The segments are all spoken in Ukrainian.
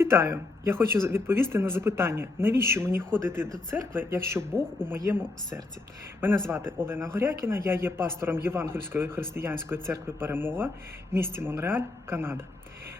Вітаю! Я хочу відповісти на запитання, навіщо мені ходити до церкви, якщо Бог у моєму серці. Мене звати Олена Горякіна, я є пастором Євангельської християнської церкви Перемога в місті Монреаль, Канада.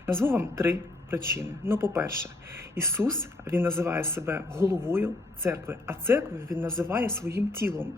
Назву вам три причини. Ну, по-перше, Ісус Він називає себе головою церкви, а церкву Він називає своїм тілом.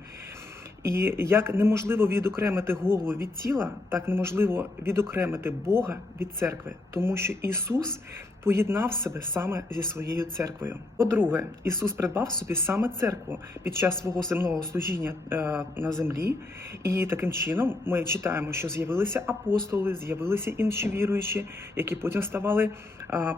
І як неможливо відокремити голову від тіла, так неможливо відокремити Бога від церкви, тому що Ісус поєднав себе саме зі своєю церквою. По-друге, Ісус придбав собі саме церкву під час свого земного служіння е, на землі, і таким чином ми читаємо, що з'явилися апостоли, з'явилися інші віруючі, які потім ставали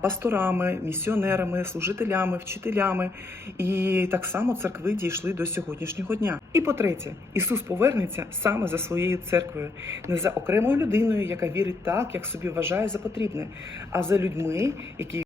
пасторами, місіонерами, служителями, вчителями. І так само церкви дійшли до сьогоднішнього дня. І по-третє, Ісус повернеться саме за своєю церквою, не за окремою людиною, яка вірить так, як собі вважає за потрібне, а за людьми, які